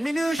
Emine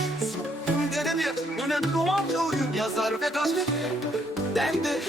Dedemi önemli olan oyun yazar ve gazetedendir.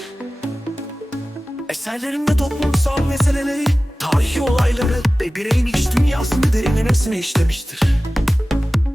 Eserlerinde toplumsal meseleleri, tarihi olayları ve bireyin iç dünyasını derinlemesine işlemiştir.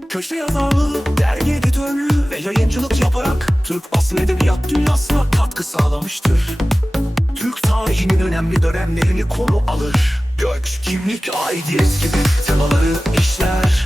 Köşe yazarlığı, dergi editörlüğü ve yayıncılık yaparak Türk basın edebiyat dünyasına katkı sağlamıştır. Türk tarihinin önemli dönemlerini konu alır. Göç, kimlik, aidiyet gibi temaları işler.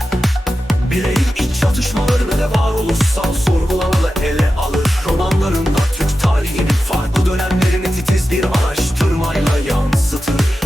Varoluşsal sorgulamaları ele alır. Romanlarında Türk tarihinin farklı dönemlerini titiz bir araştırmayla yansıtır.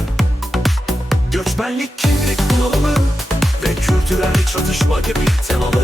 Göçmenlik, kimlik bunalımı ve kültürel çatışma gibi temaları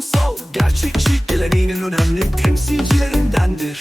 toplumsal gerçekçi geleneğinin önemli temsilcilerindendir.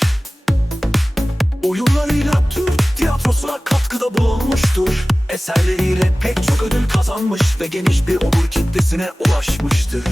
Oyunlarıyla Türk tiyatrosuna katkıda bulunmuştur. Eserleriyle pek çok ödül kazanmış ve geniş bir omur kitlesine ulaşmıştır.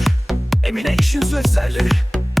Emine İşin eserleri,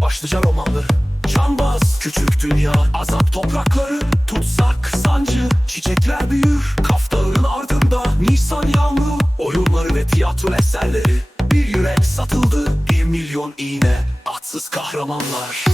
başlıca romanları, Canbaz, Küçük Dünya, Azap Toprakları, Tutsak, Sancı, Çiçekler Büyür, Kafdağın ardında, Nisan Yağmuru, oyunları ve tiyatro eserleri, Bir Yürek Satıldı, Milyon İğne, Atsız Kahramanlar.